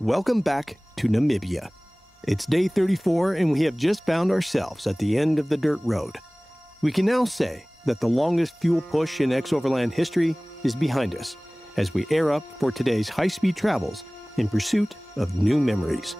Welcome back to Namibia. It's day 34, and we have just found ourselves at the end of the dirt road. We can now say that the longest fuel push in X Overland history is behind us as we air up for today's high speed travels in pursuit of new memories.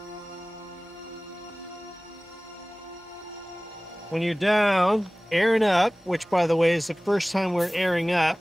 When you're down, airing up, which by the way is the first time we're airing up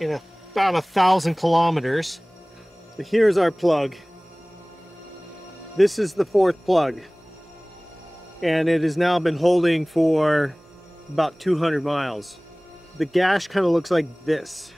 in about a thousand kilometers. So here's our plug. This is the fourth plug. And it has now been holding for about 200 miles. The gash kind of looks like this.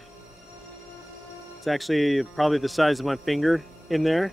It's actually probably the size of my finger in there,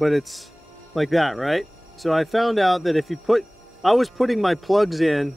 but it's like that, right? So I found out that if you put, I was putting my plugs in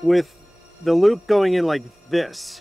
with the loop going in like this,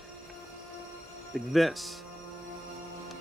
like this.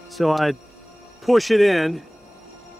So I push it in.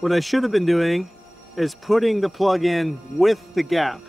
What I should have been doing is putting the plug in with the gap.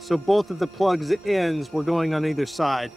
So both of the plugs ends were going on either side.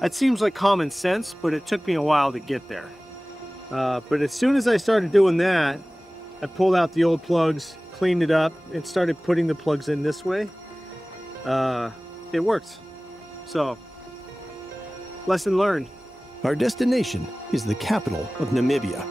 That seems like common sense, but it took me a while to get there. Uh, but as soon as I started doing that, I pulled out the old plugs, cleaned it up, and started putting the plugs in this way. Uh, it works. So, lesson learned. Our destination is the capital of Namibia,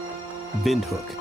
Windhoek.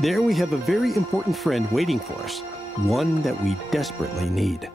There we have a very important friend waiting for us, one that we desperately need.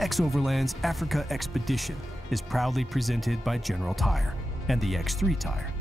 X Overland's Africa Expedition is proudly presented by General Tire and the X3 tire.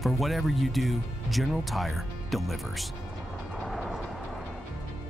For whatever you do, General Tire delivers.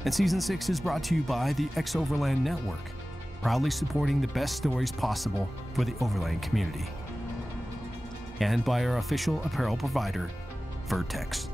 And season six is brought to you by the X Overland Network, proudly supporting the best stories possible for the Overland community. And by our official apparel provider, Vertx.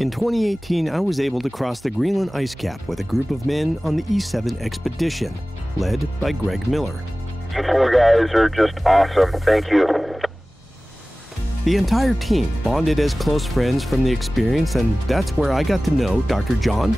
In 2018, I was able to cross the Greenland ice cap with a group of men on the E7 expedition, led by Greg Miller. You four guys are just awesome. Thank you. The entire team bonded as close friends from the experience, and that's where I got to know Dr. John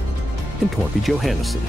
and Torby Johannesson.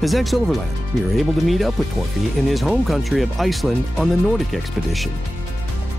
As X Overland, we were able to meet up with Torby in his home country of Iceland on the Nordic expedition.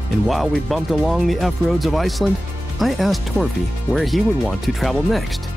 And while we bumped along the F roads of Iceland, I asked Torby where he would want to travel next.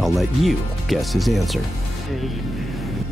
I'll let you guess his answer.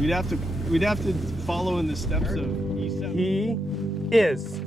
We'd have to we'd have to follow in the steps of E7. He is.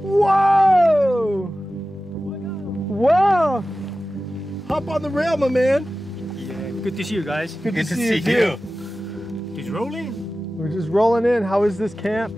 Whoa! Whoa! Hop on the rail, my man. Yeah. Good to see you guys. Good, to, see, you. too. He's rolling. We're just rolling in. How is this camp?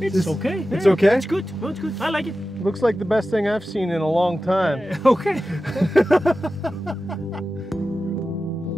It's This- okay. it's Yeah, okay? It's good. No, it's good. I like it. Looks like the best thing I've seen in a long time. Okay.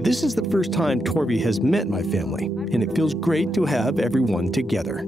This is the first time Torby has met my family, and it feels great to have everyone together.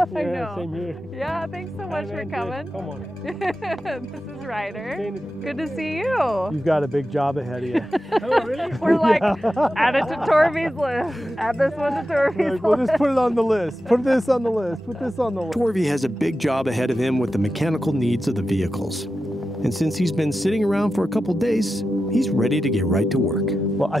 I know. Same here. Yeah, thanks so much for coming. Come on. this is Ryder. Good to see you. You've got a big job ahead of you. oh, really? We're like, add it to Torby's list. Add this one to Torby's Like, we'll just put it on the list. Put this on the list. Put this on the list. Torby has a big job ahead of him with the mechanical needs of the vehicles. And since he's been sitting around for a couple days, he's ready to get right to work. Well, I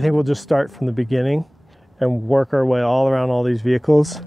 think we'll just start from the beginning and work our way all around all these vehicles.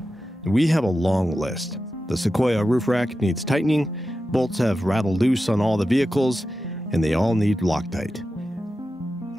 We have a long list. The Sequoia roof rack needs tightening, bolts have rattled loose on all the vehicles, and they all need Loctite.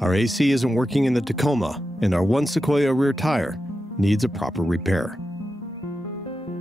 Our AC isn't working in the Tacoma, and our one Sequoia rear tire needs a proper repair.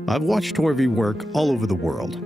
I've watched Torvey work all over the world,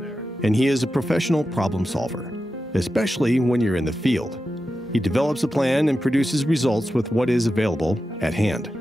and he is a professional problem solver, especially when you're in the field. He develops a plan and produces results with what is available at hand.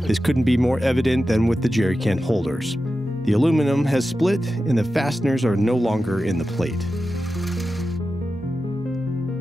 This couldn't be more evident than with the jerry can holders. The aluminum has split and the fasteners are no longer in the plate.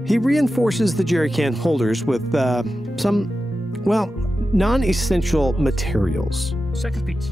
He reinforces the jerry can holders with uh, some, well, non essential materials. Second piece.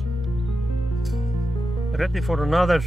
Ready for another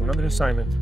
another assignment.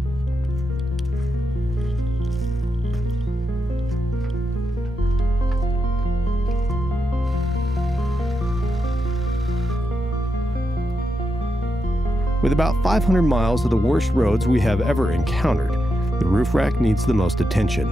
With about 500 miles of the worst roads we have ever encountered, the roof rack needs the most attention.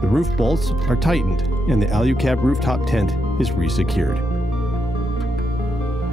The roof bolts are tightened and the Alu-Cab rooftop tent is resecured.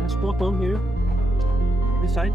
Let's walk on here. This side.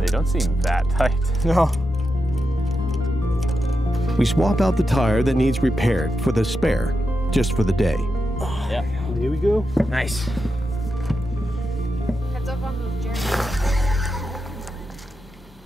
They don't seem that tight. No. We swap out the tire that needs repaired for the spare, just for the day. Here we go. Nice. Heads up on those journeys.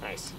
Nice.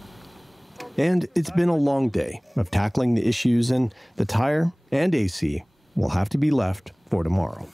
And it's been a long day of tackling the issues, and the tire and AC will have to be left for tomorrow.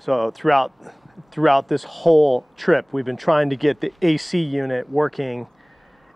So throughout throughout this whole trip, we've been trying to get the AC unit working,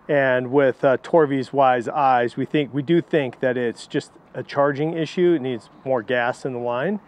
and with uh, Torvi's wise eyes, we think we do think that it's just a charging issue. It needs more gas in the line.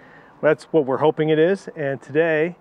That's what we're hoping it is. And today,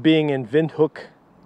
being in Windhoek,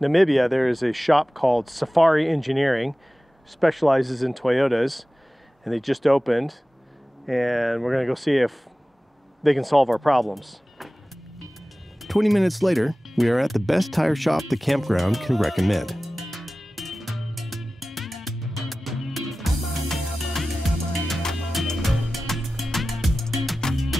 Namibia, there is a shop called Safari Engineering, specializes in Toyotas, and they just opened, and we're gonna go see if they can solve our problems. 20 minutes later, we are at the best tire shop the campground can recommend.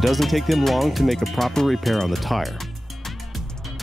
It doesn't take them long to make a proper repair on the tire.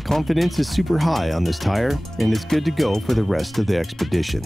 Confidence is super high on this tire, and it's good to go for the rest of the expedition.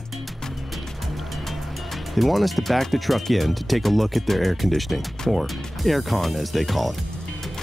They want us to back the truck in to take a look at their air conditioning, or aircon as they call it.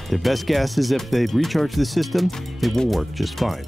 Their best guess is if they recharge the system, it will work just fine.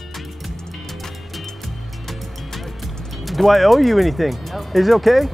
Do I owe you anything? No. Is it okay?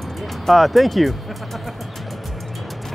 Uh, thank you.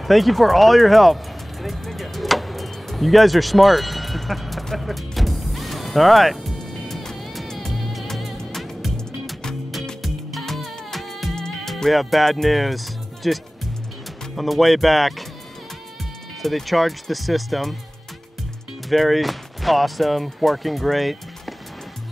thank you for all your help. You guys are smart. all right. We have bad news. Just on the way back. So they charged the system. Very awesome, working great.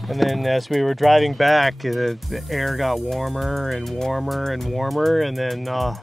And then as we were driving back, the, the air got warmer and warmer and warmer. And then uh,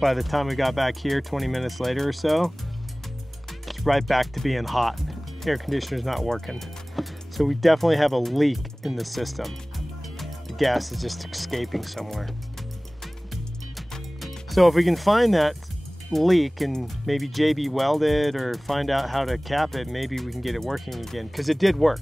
by the time we got back here, 20 minutes later or so, right back to being hot. Air conditioner's not working. So we definitely have a leak in the system. The gas is just escaping somewhere. So if we can find that leak and maybe JB weld it or find out how to cap it, maybe we can get it working again because it did work.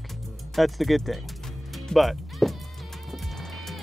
That's the good thing. But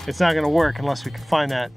it's not gonna work unless we can find that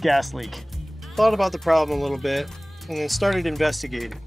gas leak. Thought about the problem a little bit and then started investigating.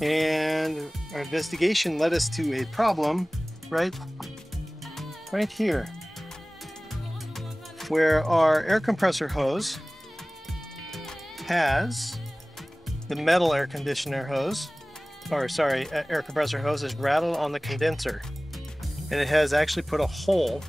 And our investigation led us to a problem right, right here. Where our air compressor hose has the metal air conditioner hose, or sorry, air compressor hose is rattled on the condenser, and it has actually put a hole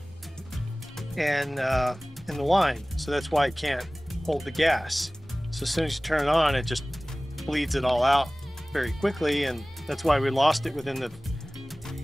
in uh, in the line, so that's why it can't hold the gas. So as soon as you turn it on, it just bleeds it all out very quickly, and that's why we lost it within the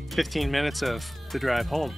15 minutes of the drive home.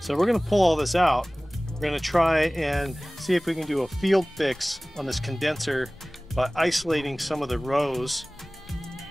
So we're gonna pull all this out. We're gonna try and see if we can do a field fix on this condenser by isolating some of the rows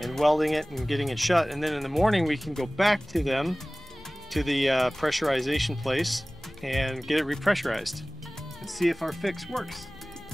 and welding it and getting it shut. And then in the morning, we can go back to them, to the uh, pressurization place and get it repressurized and see if our fix works.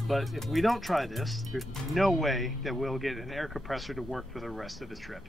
But if we don't try this, there's no way that we'll get an air compressor to work for the rest of the trip.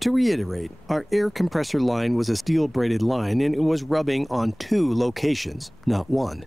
To reiterate, our air compressor line was a steel braided line and it was rubbing on two locations, not one.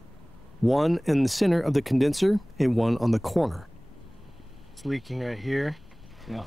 One in the center of the condenser and one on the corner. It's leaking right here. Yeah.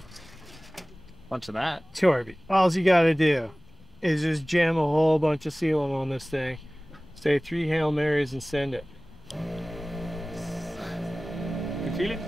Bunch of that. Torby, all you gotta do is just jam a whole bunch of sealant on this thing. Say three Hail Marys and send it. You feel it?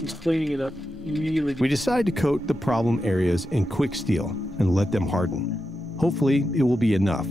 He's cleaning it up really We decide to coat the problem areas in quick steel and let them harden. Hopefully, it will be enough.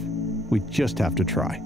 We just have to try.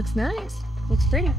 Looks nice. Looks pretty.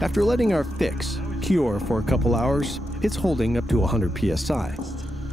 After letting our fix cure for a couple hours, it's holding up to 100 psi.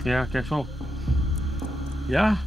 Yeah, careful. Yeah,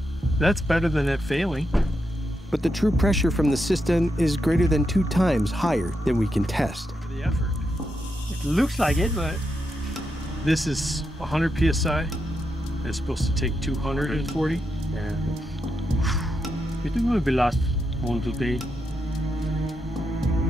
That's better than it failing. But the true pressure from the system is greater than two times higher than we can test. The effort. It looks like it, but this is 100 psi. It's supposed to take 240. Yeah. It will be last one to day.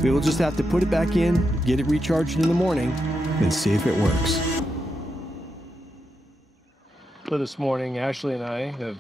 We will just have to put it back in, get it recharged in the morning, and see if it works. So this morning, Ashley and I have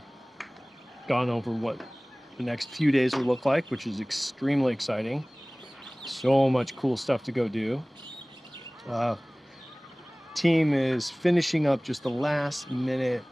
gone over what the next few days will look like, which is extremely exciting. So much cool stuff to go do. Uh, team is finishing up just the last minute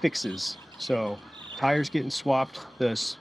fixes. So tires getting swapped. This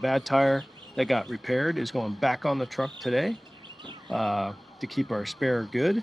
bad tire that got repaired is going back on the truck today uh, to keep our spare good.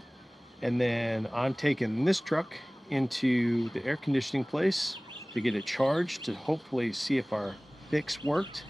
And then I'm taking this truck into the air conditioning place to get it charged to hopefully see if our fix worked.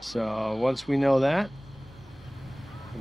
So once we know that,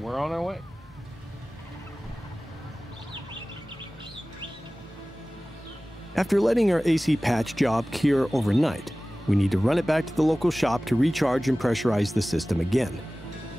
we're on our way. After letting our AC patch job cure overnight, we need to run it back to the local shop to recharge and pressurize the system again.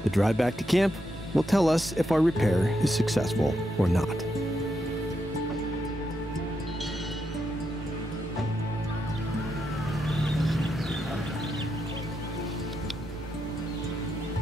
The drive back to camp will tell us if our repair is successful or not.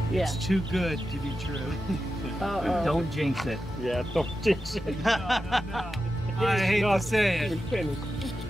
Yeah. It's too good to be true. Uh-oh. Don't jinx it. Yeah, don't jinx it. I hate to say it.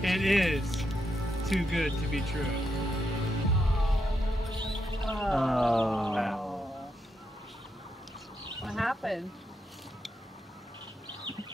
It is too good to be true.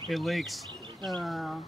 It leaks. Oh.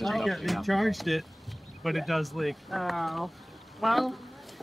Yeah, they charged it, but it does leak. Oh. Well,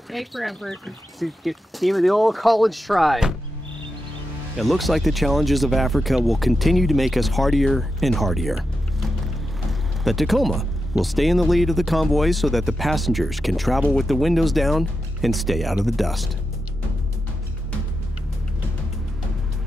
take forever. Give it the old college try. It looks like the challenges of Africa will continue to make us hardier and hardier. The Tacoma will stay in the lead of the convoys so that the passengers can travel with the windows down and stay out of the dust.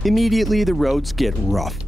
Immediately, the roads get rough.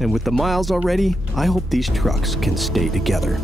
And with the miles already, I hope these trucks can stay together.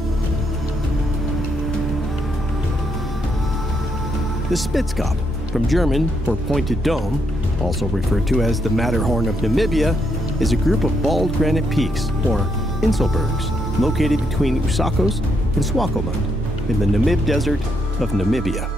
The Spitzkoppe, from German for pointed dome, also referred to as the Matterhorn of Namibia, is a group of bald granite peaks, or Inselbergs, located between Usakos and Swakopmund in the Namib Desert of Namibia.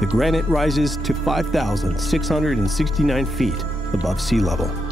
The granite rises to 5,669 feet above sea level.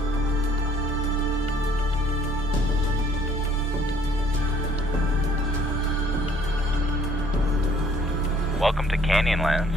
Welcome to Canyonlands.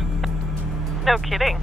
No kidding.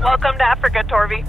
Welcome to Africa, Torvi.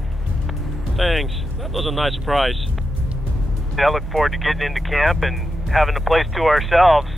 Thanks. That was a nice surprise. I look forward to getting into camp and having a place to ourselves.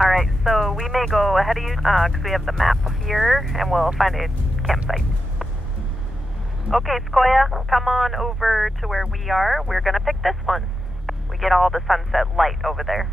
All right, so we may go ahead of you uh, because we have the map here, and we'll find a campsite. Okay, Sequoia, come on over to where we are. We're gonna pick this one. We get all the sunset light over there.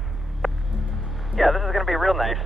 Yeah, this is gonna be real nice.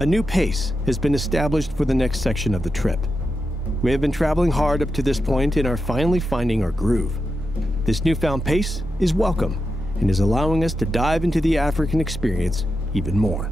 A new pace has been established for the next section of the trip. We have been traveling hard up to this point and are finally finding our groove. This newfound pace is welcome and is allowing us to dive into the African experience even more.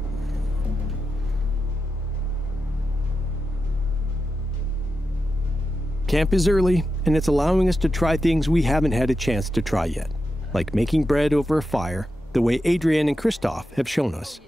Camp is early, and it's allowing us to try things we haven't had a chance to try yet, like making bread over a fire, the way Adrian and Christoph have shown us.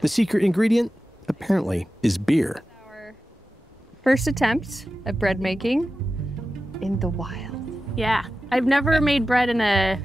The secret ingredient, apparently, is beer. First attempt at bread making in the wild. Yeah, I've never made bread in a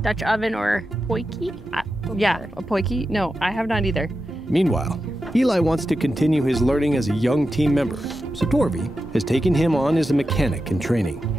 Dutch oven or potjie. I, yeah, a potjie? No, I have not either. Meanwhile, Eli wants to continue his learning as a young team member, so Torvi has taken him on as a mechanic in training.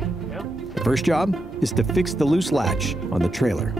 The first job is to fix the loose latch on the trailer.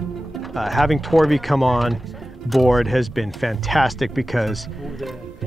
Uh, having Torvi come on board has been fantastic because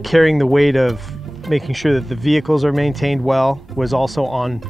carrying the weight of making sure that the vehicles are maintained well was also on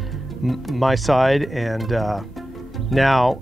my side, and uh, now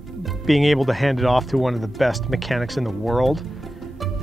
being able to hand it off to one of the best mechanics in the world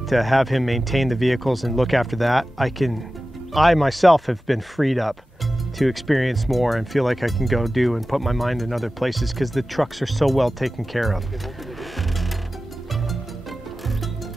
to have him maintain the vehicles and look after that, I can, I myself have been freed up to experience more and feel like I can go do and put my mind in other places because the trucks are so well taken care of.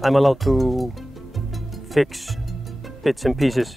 I'm allowed to fix bits and pieces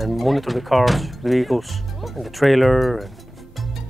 and monitor the cars, the vehicles, and the trailer.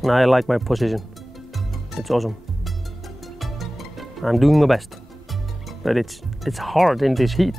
And, I like my position. It's awesome. I'm doing my best, but it's it's hard in this heat.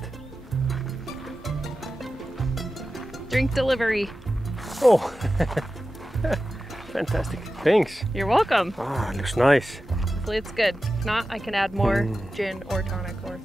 Drink delivery. Oh, fantastic! Thanks. You're welcome. Ah, looks nice. Hopefully it's good. If not, I can add more Mm. gin or tonic or.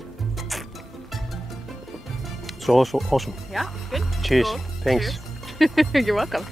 It's also awesome. Yeah, good. Cheers. Cool. Thanks. Cheers. You're welcome.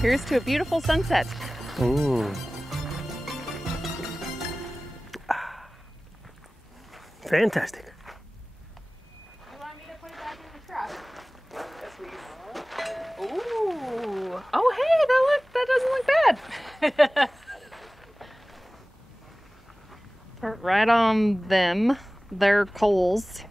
Here's to a beautiful sunset. Mm. Fantastic. Ooh. Oh, hey, that doesn't look bad. Put right on them, their coals.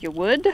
You would.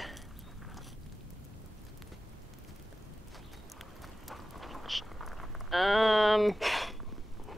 Um,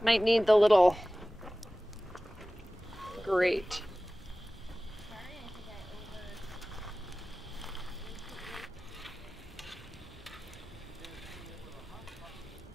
might need the little grate.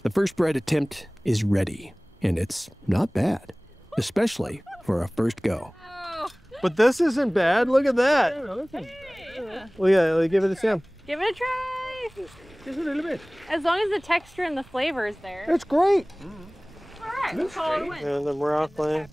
The first bread attempt is ready, and it's not bad, especially for a first go. Oh. But this isn't bad. Look at that. Look at it. Give it a Sam. Give it a try. Just a little bit. As long as the texture and the flavor is there. It's great. Mm-hmm. All right, we'll call it a win. And the broccoli.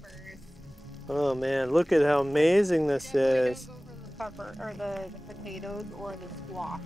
Oh man, look at how amazing this is. Pepper or the, the potatoes or the squash.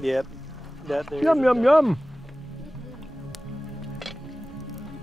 Yep. That there. Yum yum yum.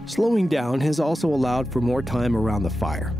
Slowing down has also allowed for more time around the fire.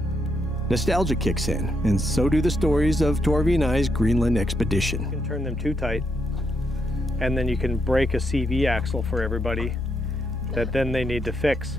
Nostalgia kicks in, and so do the stories of Torvi and I's Greenland expedition. You can turn them too tight, and then you can break a CV axle for everybody that then they need to fix,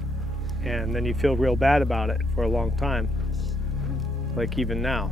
and then you feel real bad about it for a long time. Like even now,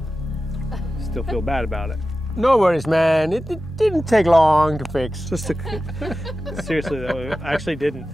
still feel bad about it. No worries, man. It, it didn't take long to fix. Just to, seriously though, it actually didn't.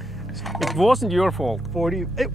It wasn't your fault. 40 it,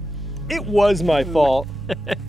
it was my fault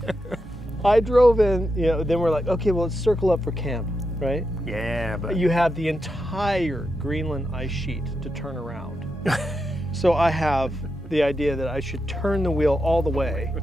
i drove in you know then we're like okay well let's circle up for camp right Yeah, but you have the entire greenland ice sheet to turn around so i have the idea that i should turn the wheel all the way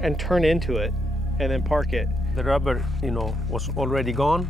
and turn into it and then park it the rubber, you know, was already gone.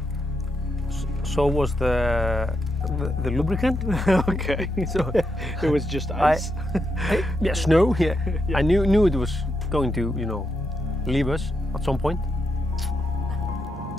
So was the the, the lubricant. okay so it was just I- ice I- yeah, snow. Yeah. I knew knew it was going to, you know, leave us at some point.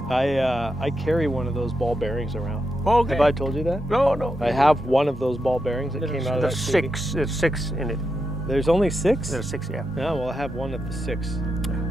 i uh, i carry one of those ball bearings around Okay. have i told you that No, no. i have one of those ball bearings that There's, came out of there's that CV. six. There's six in it. there's only six There's six. Yeah. Yeah, well, I have one of the six,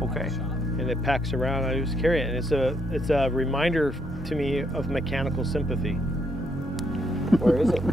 Okay. and it packs around. I just carry it, and it's a it's a reminder to me of mechanical sympathy. Where is it?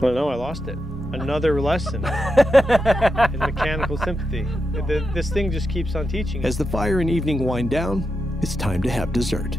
Well, no, I lost it. Another lesson in mechanical sympathy. The- This thing just keeps on teaching. As the fire and evening wind down, it's time to have dessert.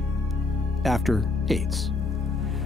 After eights.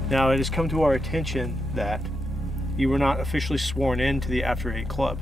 Now, it has come to our attention that you were not officially sworn in to the After Eight Club.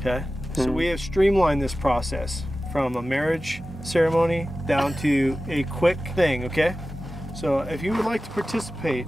Okay? So hmm. we have streamlined this process from a marriage ceremony down to a quick thing, okay? So if you would like to participate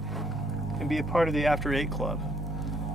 and be a part of the After Eight Club,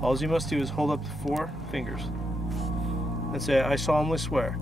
all you must do is hold up the four fingers and say, I solemnly swear.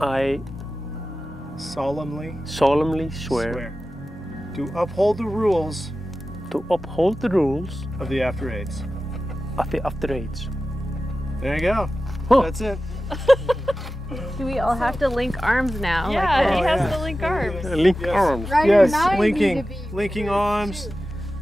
I Solemnly solemnly swear, swear to uphold the rules to uphold the rules of the After Eights. of the after eights. There you go. Huh. That's it. Do we all have to link arms now? Yeah, like he this? has to link arms. Link Yes. arms. yes, linking, linking arms.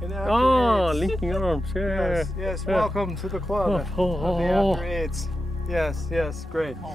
And After Oh, Eights. linking arms. Yeah. Yes, yes. Yeah. Welcome to the club Oh, of oh, the oh. After Eights. Yes, yes, great.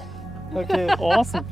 Okay. Awesome.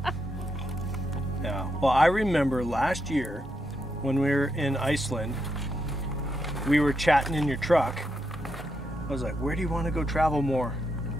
Yeah. Well, I remember last year when we were in Iceland, we were chatting in your truck. I was like, "Where do you want to go travel more?"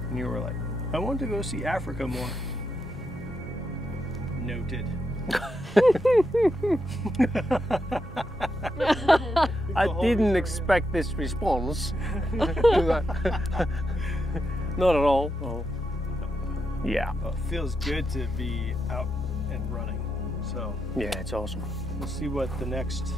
And you were like, "I want to go see Africa more." Noted. I didn't expect this response. Not at all. Oh. Yeah. Well, it feels good to be out and running. So Yeah, it's awesome. we'll see what the next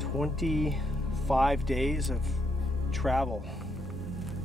25 days of travel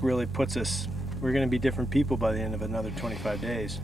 really puts us. We're going to be different people by the end of another 25 days.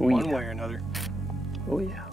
Oh, One yeah. way or another. Oh yeah. Yeah.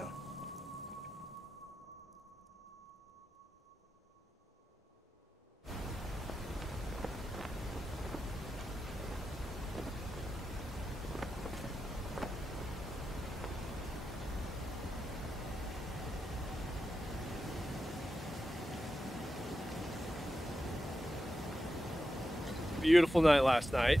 Beautiful night last night.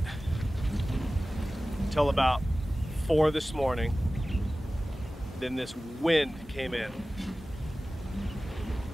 Until about four this morning. Then this wind came in.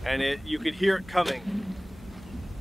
And it you could hear it coming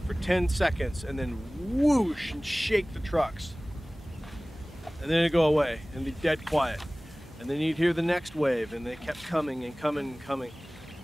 for 10 seconds and then whoosh and shake the trucks. And then it'd go away and be dead quiet. And then you'd hear the next wave and they kept coming and coming and coming.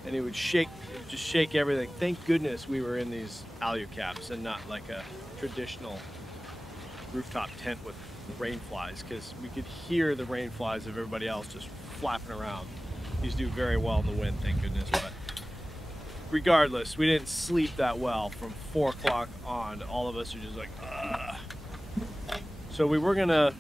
And it would shake just shake everything. Thank goodness we were in these Alu-Cabs and not like a traditional rooftop tent with rain flies because we could hear the rain flies of everybody else just flapping around. These do very well in the wind, thank goodness. But regardless, we didn't sleep that well from four o'clock on. All of us are just like, Ugh. so we were gonna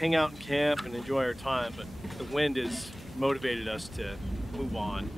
hang out in camp and enjoy our time, but the wind has motivated us to move on.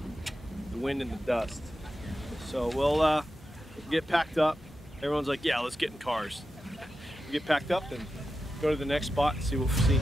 The wind and the dust. So we'll uh, get packed up. Everyone's like, yeah, let's get in cars. We get packed up and go to the next spot and see what we see.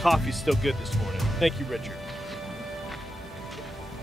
Coffee's still good this morning. Thank you, Richard.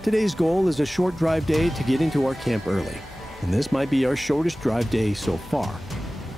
Today's goal is a short drive day to get into our camp early, and this might be our shortest drive day so far.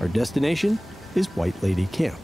Our destination is White Lady Camp.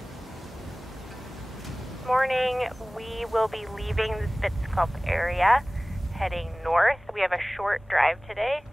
Morning, we will be leaving the Spitzkoppe area, heading north. We have a short drive today,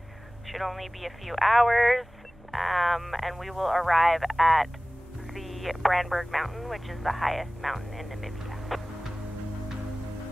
should only be a few hours, um, and we will arrive at the Brandberg Mountain, which is the highest mountain in Namibia.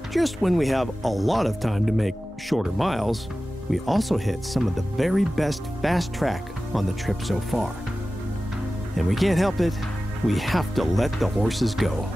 Just when we have a lot of time to make shorter miles, we also hit some of the very best fast track on the trip so far. And we can't help it, we have to let the horses go.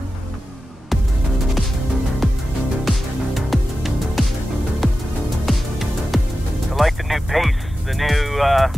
I like the new pace, the new uh,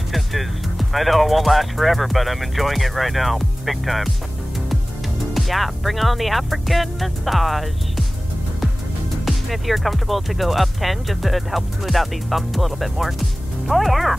distances. I know it won't last forever, but I'm enjoying it right now, big time. Yeah, bring on the African massage. If you're comfortable to go up 10, just to help smooth out these bumps a little bit more. Oh, yeah.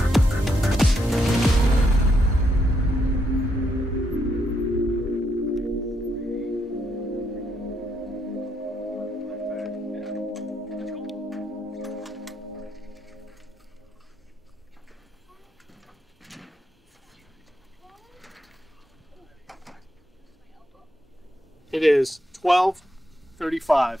It is 12:35.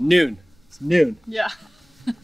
Noon. It's noon. Yeah.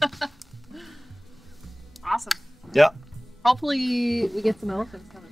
awesome. Yep. Hopefully we get some elephants coming.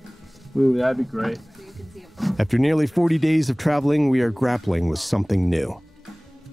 Ooh, that'd be great. So you can see. After nearly 40 days of traveling, we are grappling with something new.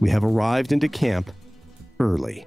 We have arrived into camp early.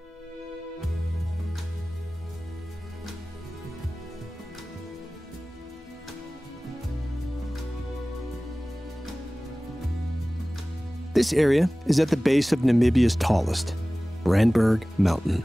This area is at the base of Namibia's tallest, Brandberg Mountain,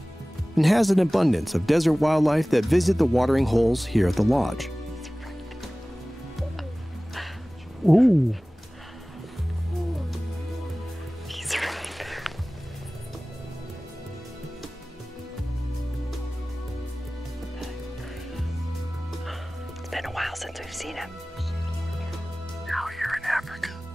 and has an abundance of desert wildlife that visit the watering holes here at the lodge. Ooh.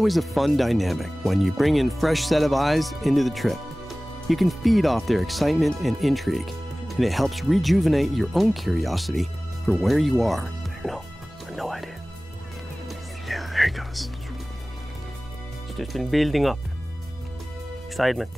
Always a fun dynamic when you bring in fresh set of eyes into the trip. You can feed off their excitement and intrigue, and it helps rejuvenate your own curiosity for where you are. No, no idea. Yeah, there he goes. It's just been building up. Excitement.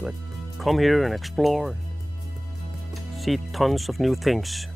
Like come here and explore, see tons of new things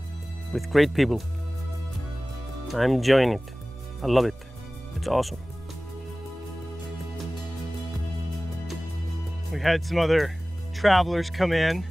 with great people. I'm enjoying it. I love it. It's awesome. We had some other travelers come in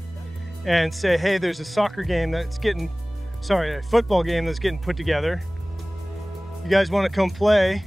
and say, hey, there's a soccer game that's getting, sorry, a football game that's getting put together. You guys want to come play?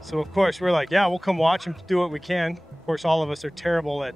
So of course we're like, yeah, we'll come watch and do what we can. Of course, all of us are terrible at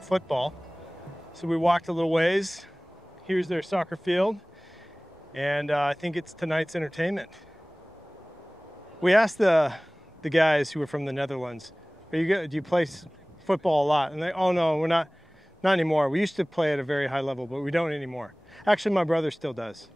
football. So we walked a little ways. Here's their soccer field. And uh, I think it's tonight's entertainment. We asked the, the guys who were from the Netherlands, are you do you play football a lot? And they, oh no, we're not, not anymore. We used to play at a very high level, but we don't anymore. Actually, my brother still does.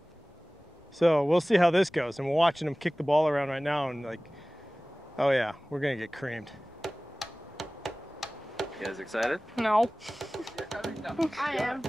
So we'll see how this goes. And we're watching him kick the ball around right now and like, oh yeah, we're gonna get creamed. You guys excited? No. I am.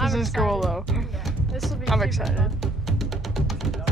This is cool though. This will be I'm excited.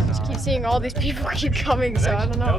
Just keep seeing all these people keep coming, so I don't know.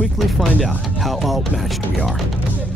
quickly find out how outmatched we are.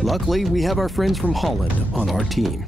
Luckily, we have our friends from Holland on our team.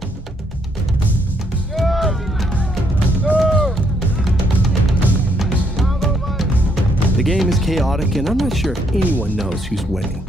The game is chaotic, and I'm not sure if anyone knows who's winning.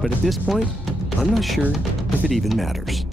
But at this point, I'm not sure if it even matters.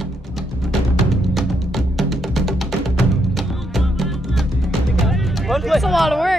It's a lot of work.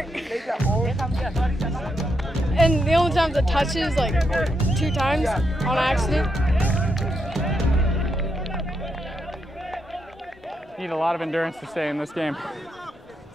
And the only times it touches like two times on accident. Need a lot of endurance to stay in this game.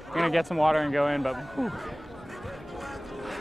I'm gonna get some water and go in, but whew,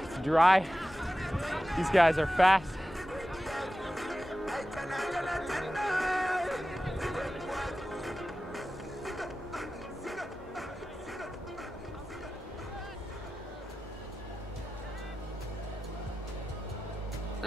it's dry. These guys are fast.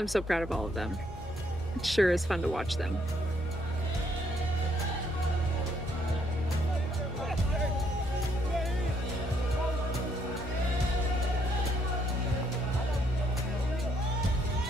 I'm so proud of all of them. It sure is fun to watch them.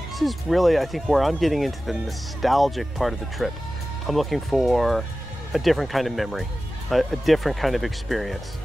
This is really, I think, where I'm getting into the nostalgic part of the trip. I'm looking for a different kind of memory, a, a different kind of experience.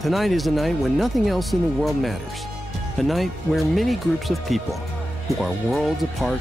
Tonight is a night when nothing else in the world matters. A night where many groups of people who are worlds apart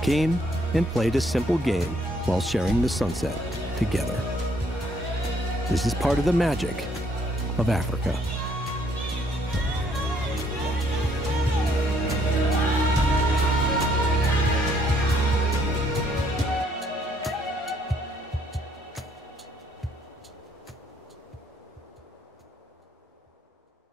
came and played a simple game while sharing the sunset together. This is part of the magic of Africa.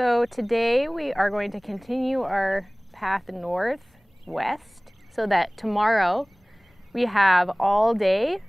So today we are going to continue our path northwest so that tomorrow we have all day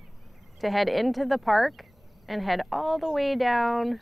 to head into the park and head all the way down.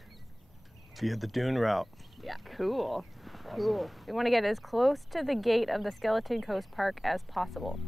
Via the dune route. Yeah. Cool. Cool. We want to get as close to the gate of the Skeleton Coast Park as possible.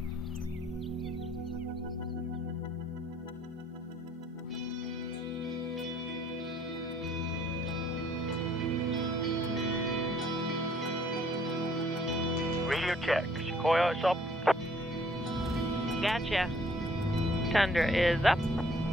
Check. Is up. Gotcha. Tundra is up.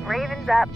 Raven's up.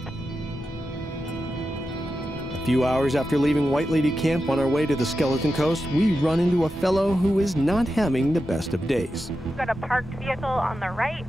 A few hours after leaving White Lady Camp on our way to the Skeleton Coast, we run into a fellow who is not having the best of days. We've got a parked vehicle on the right.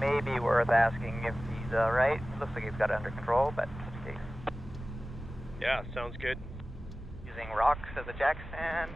Maybe worth asking if he's uh, alright. Looks like he's got it under control, but just in case. Yeah, sounds good. Using rocks as a jack stand.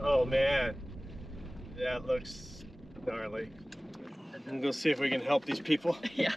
Oh man, that looks gnarly. I'm gonna see if we can help these people. Yeah.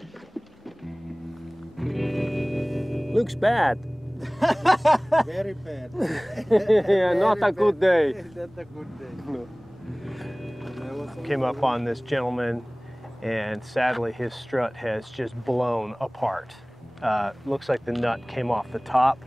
Looks bad. Very bad. yeah, not a good day. Not a good day. Came up on this gentleman, and sadly his strut has just blown apart. Uh, looks like the nut came off the top,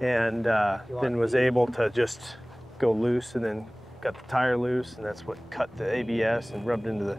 and uh, then was able to just go loose, and then got the tire loose, and that's what cut the ABS and rubbed into the.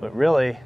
But really,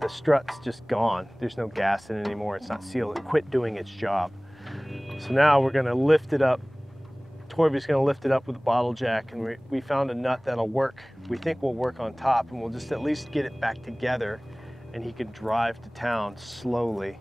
the strut's just gone. There's no gas in it anymore. It's not sealed. It quit doing its job. So now we're gonna lift it up. Torby's gonna lift it up with a bottle jack and we, we found a nut that'll work. We think will work on top and we'll just at least get it back together and he can drive to town slowly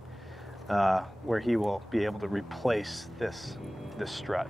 uh, where he will be able to replace this, this strut.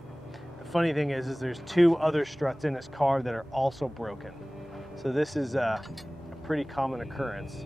The funny thing is, is there's two other struts in his car that are also broken. So this is uh, a pretty common occurrence.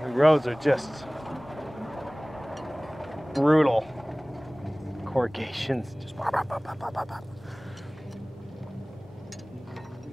The roads are just brutal. Corrugations, just.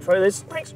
Try this. Thanks.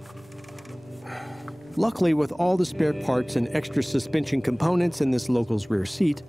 Luckily, with all the spare parts and extra suspension components in this local's rear seat,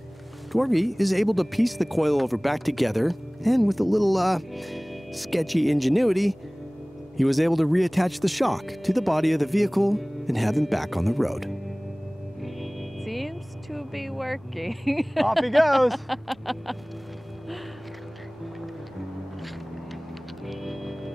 Dwarby is able to piece the coilover back together, and with a little, uh, sketchy ingenuity, he was able to reattach the shock to the body of the vehicle and have him back on the road. Seems to be working. Off he goes.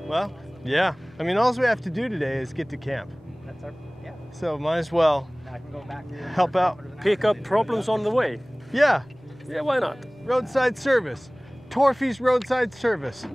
Well, yeah. I mean, all we have to do today is get to camp. That's our, yeah. So might as well I can go back help out. Pick up problems on the way. Yeah, Yeah, why not? roadside service. Torfy's roadside service.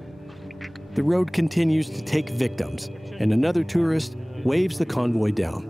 The road continues to take victims, and another tourist waves the convoy down.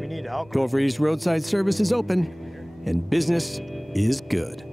We need alcohol. Torfy's roadside service is open, and business is good.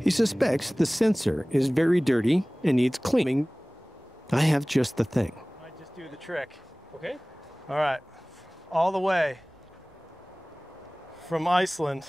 He suspects the sensor is very dirty and needs cleaning. I have just the thing. Might just do the trick. Okay. All right, all the way from Iceland.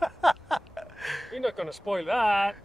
You're not gonna spoil that.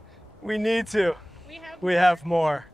We need to. We have, more.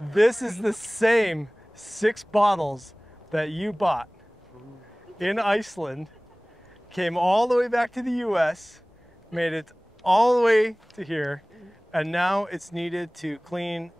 This is the same six bottles that you bought in Iceland, came all the way back to the US, made it all the way to here, and now it's needed to clean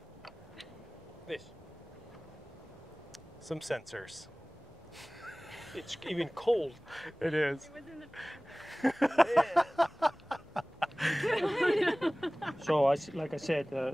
This. some sensors. It's even cold. It is. So, I, s- like I said, uh,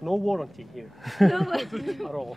no warranty here at all.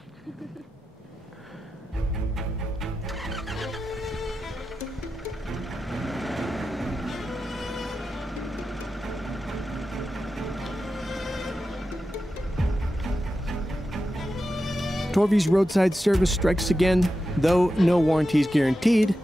Torvy's roadside service strikes again, though no warranties guaranteed.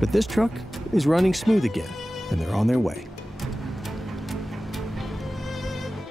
But this truck is running smooth again, and they're on their way.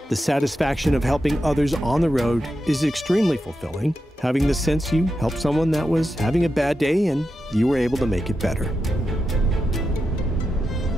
The satisfaction of helping others on the road is extremely fulfilling, having the sense you helped someone that was having a bad day and you were able to make it better.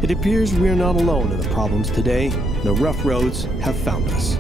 It appears we are not alone in the problems today. The rough roads have found us.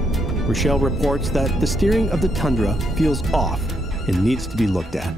Rochelle reports that the steering of the Tundra feels off and needs to be looked at.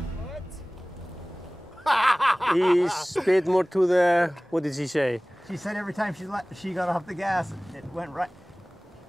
He spit more to the, what did she say? She said every time she let, she got off the gas, it went right.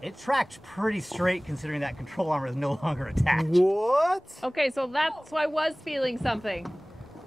It tracked pretty straight considering that control arm is no longer attached. What? Okay, so that's why I was feeling something.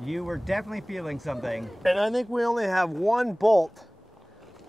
You were definitely feeling something. And I think we only have one bolt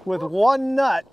with one nut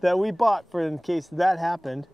that we bought for in case that happened.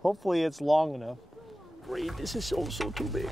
Hopefully it's long enough. Great, this is also too big.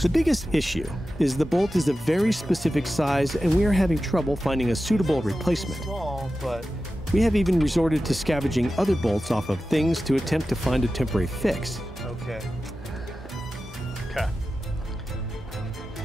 The biggest issue is the bolt is a very specific size and we are having trouble finding a suitable replacement. We have even resorted to scavenging other bolts off of things to attempt to find a temporary fix. Okay. Okay.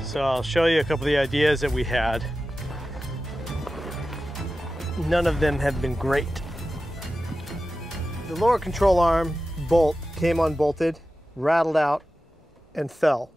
So I'll show you a couple of the ideas that we had. None of them have been great. The lower control arm bolt came unbolted, rattled out, and fell.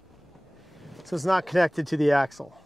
So it's not connected to the axle.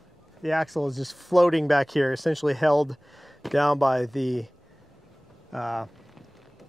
The axle is just floating back here, essentially held down by the uh,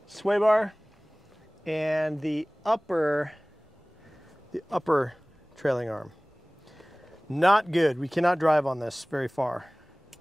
sway bar and the upper the upper trailing arm. Not good. We cannot drive on this very far.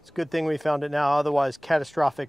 It's a good thing we found it now, otherwise catastrophic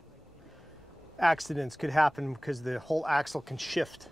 accidents could happen because the whole axle can shift.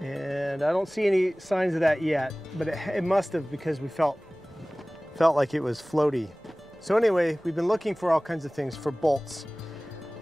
And I don't see any signs of that yet, but it, it must have because we felt felt like it was floaty. So anyway, we've been looking for all kinds of things for bolts.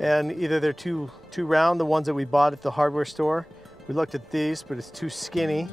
And either they're too too round, the ones that we bought at the hardware store. We looked at these, but it's too skinny.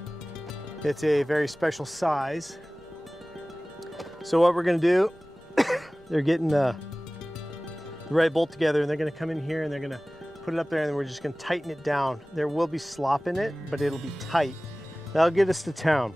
It's a very special size. So what we're gonna do, they're getting the, the right bolt together and they're gonna come in here and they're gonna put it up there and then we're just gonna tighten it down. There will be slop in it, but it'll be tight. That'll get us to town.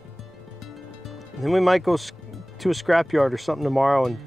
And then we might go to a scrapyard or something tomorrow and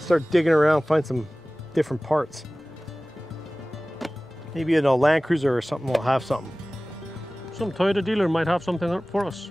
start digging around, find some different parts. Maybe in a Land Cruiser or something will have something. Some Toyota dealer might have something for us.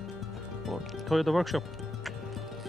Or Toyota workshop.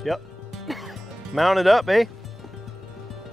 Yep. Mount it up, eh?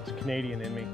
It's Canadian in me.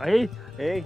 Hey. Hey.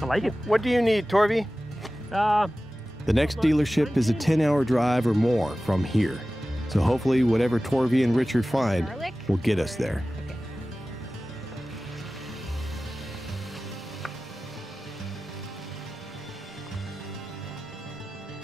I like it. What do you need, Torby? Uh, the next dealership is a 10 hour drive or more from here. So hopefully whatever Torvey and Richard find will get us there.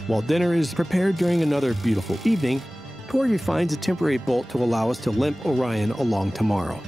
While dinner is prepared during another beautiful evening, Torvey finds a temporary bolt to allow us to limp Orion along tomorrow.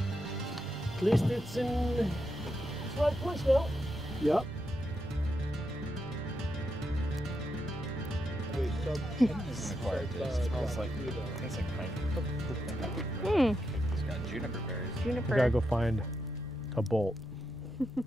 At least it's in its right place now. Yep. smells like tastes like pine. Hmm. It's got juniper berries. Juniper. We gotta go find a bolt.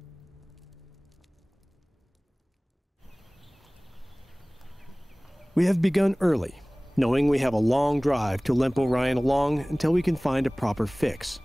we have begun early, knowing we have a long drive to limp Orion along until we can find a proper fix.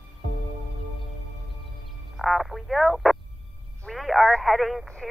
Are heading to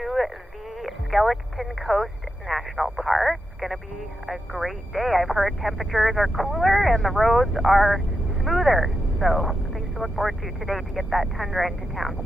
the Skeleton Coast National Park. It's going to be a great day. I've heard temperatures are cooler and the roads are smoother. So, things to look forward to today to get that tundra into town.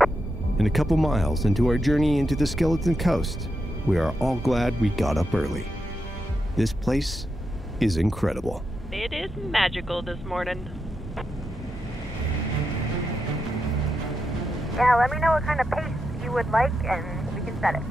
And a couple miles into our journey into the Skeleton Coast, we are all glad we got up early. This place is incredible. It is magical this morning. Yeah, let me know what kind of pace you would like and we can set it.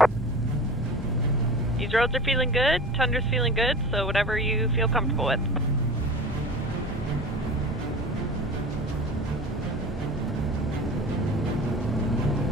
These roads are feeling good, Tundra's feeling good, so whatever you feel comfortable with.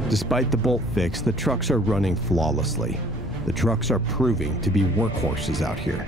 Despite the bolt fix, the trucks are running flawlessly. The trucks are proving to be workhorses out here.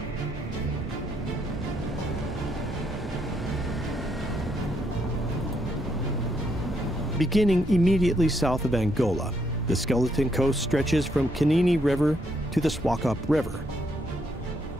Beginning immediately south of Angola, the Skeleton Coast stretches from Kunene River to the Swakop River,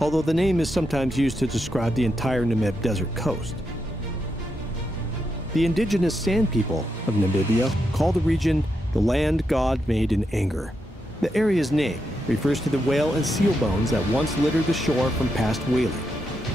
although the name is sometimes used to describe the entire Namib Desert coast. The indigenous San people of Namibia call the region the land God made in anger. The area's name refers to the whale and seal bones that once littered the shore from past whaling.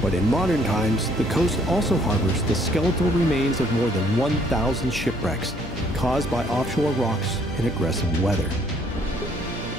But in modern times, the coast also harbors the skeletal remains of more than 1,000 shipwrecks caused by offshore rocks and aggressive weather.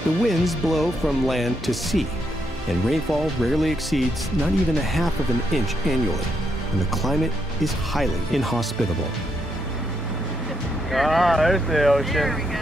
The winds blow from land to sea, and rainfall rarely exceeds not even a half of an inch annually, and the climate is highly inhospitable. Ah, there's the ocean. There we go.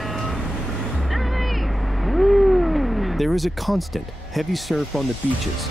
There is a constant, heavy surf on the beaches.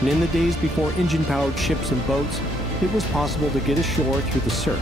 And in the days before engine-powered ships and boats, it was possible to get ashore through the surf,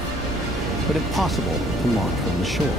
but impossible to launch from the shore.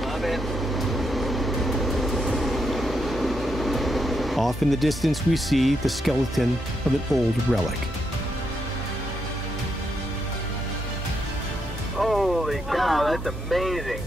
Love it. Off in the distance, we see the skeleton of an old relic. Holy cow, that's amazing.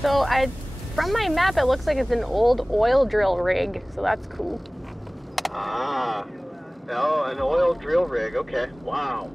So I, from my map, it looks like it's an old oil drill rig. So that's cool. Ah. Oh, an oil drill rig. Okay. Wow.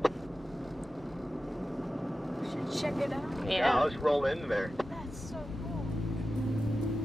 Should check it out. Yeah, let's roll in there. That's so cool.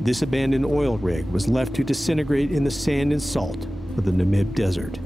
This abandoned oil rig was left to disintegrate in the sand and salt of the Namib Desert.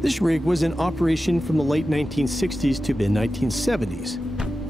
This rig was in operation from the late 1960s to mid 1970s,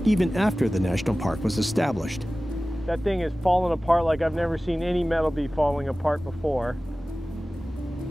even after the national park was established. That thing is falling apart like I've never seen any metal be falling apart before.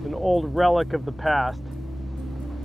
An old relic of the past.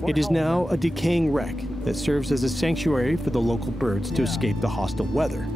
It is now a decaying wreck that serves as a sanctuary for the local birds to escape the hostile weather.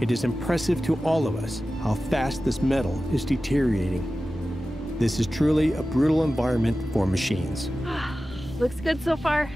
It is impressive to all of us how fast this metal is deteriorating. This is truly a brutal environment for machines. Looks good so far.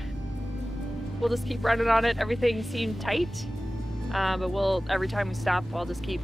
We'll just keep running on it. Everything seemed tight, uh, but we'll every time we stop, I'll just keep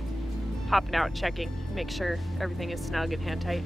popping out, checking, make sure everything is snug and hand tight.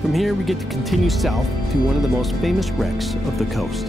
From here, we get to continue south to one of the most famous wrecks of the coast.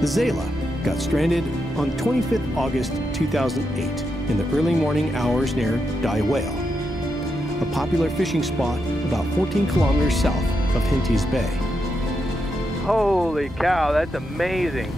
The Zeila got stranded on 25th August 2008 in the early morning hours near Die Walle, a popular fishing spot about 14 kilometers south of Henties Bay. Holy cow, that's amazing.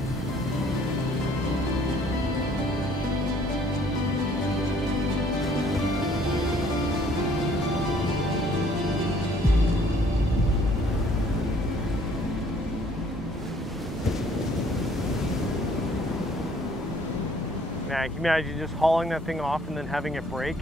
You imagine just hauling that thing off and then having it break?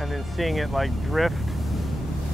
And then seeing it like drift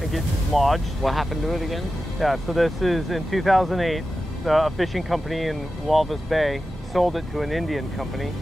and get lodged. What happened to it again? Yeah, so this is in 2008, uh, a fishing company in Walvis Bay sold it to an Indian company.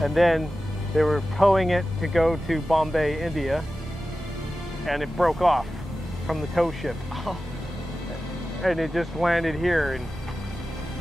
And then they were towing it to go to Bombay, India, and it broke off from the tow ship. And it just landed here, and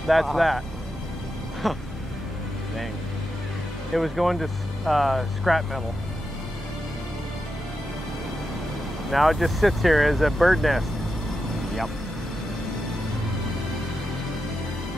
that's Wow. that. Dang. It was going to uh, scrap metal. Now it just sits here as a bird nest. Yep.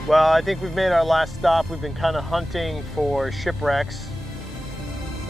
Well, I think we've made our last stop. We've been kind of hunting for shipwrecks.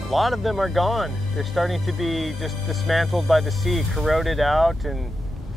A lot of them are gone. They're starting to be just dismantled by the sea, corroded out and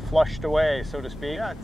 flushed away, so to speak. Yeah,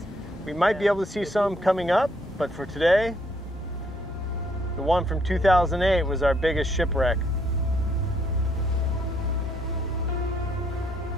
We might be able to see some coming up, but for today, the one from 2008 was our biggest shipwreck.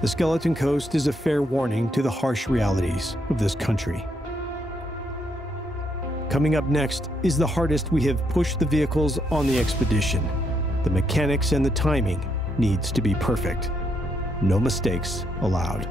The Skeleton Coast is a fair warning to the harsh realities of this country. Coming up next is the hardest we have pushed the vehicles on the expedition. The mechanics and the timing needs to be perfect. No mistakes allowed.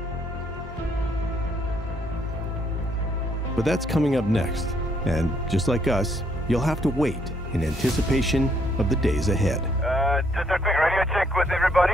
But that's coming up next, and just like us, you'll have to wait in anticipation of the days ahead. Uh, just a quick radio check with everybody.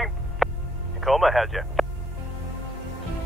Tacoma has you.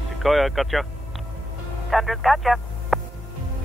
Sequoia, gotcha. Tundra's gotcha.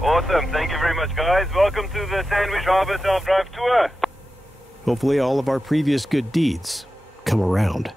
Awesome. Thank you very much, guys. Welcome to the Sandwich Harbor Self Drive Tour. Hopefully, all of our previous good deeds come around.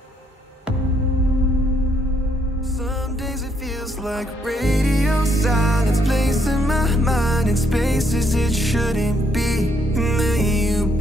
Some days it feels like radio silence, placing my mind in spaces it shouldn't be.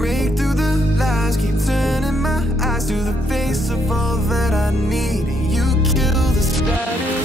Break through the lies, keep turning my eyes to the face of all that I need. And you kill the static.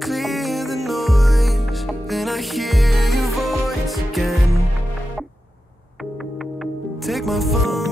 Clear the noise, and I hear your voice again. Take my phone